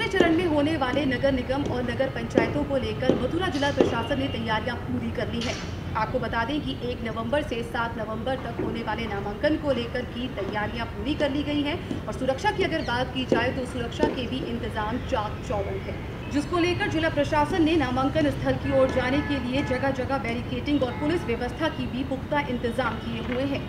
नगर निगम और नगर पंचायतों को लेकर मथुरा जिला प्रशासन ने तैयारियाँ पूरी कर ली है। आपको बता दें कि 1 नवंबर से 7 नवंबर तक होने वाले नामांकन को लेकर की तैयारियाँ पूरी कर ली गई हैं और सुरक्षा की अगर बात की जाए तो सुरक्षा के भी इंतज़ाम चाक चौबंद है। जिसको लेकर जिला प्रशासन ने नामांकन स्थल की ओर जाने के लिए जगह जगह बैरिकेटिंग और पुलिस व्यवस्था की भी पुख्ता इंतज़ाम किए हुए हैं।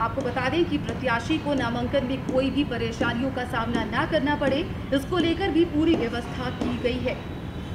आपको बता दें कि प्रत्याशी को नामांकन में कोई भी परेशानियों का सामना ना करना पड़े, इसको लेकर भी पूरी व्यवस्था की गई है।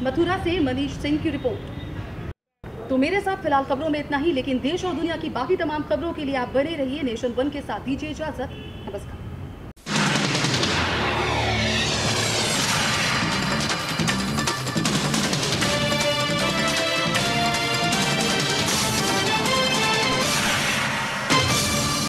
मथुरा से मनीष सिंह की रिपोर्ट। तो मेरे साथ फ़िलहाल खबरों में इतना ही, लेकिन देश और दुनिया की बाकी तमाम खबरों के लिए आप बने रहिए नेशन वन के साथ। दीजिए इजाज़त।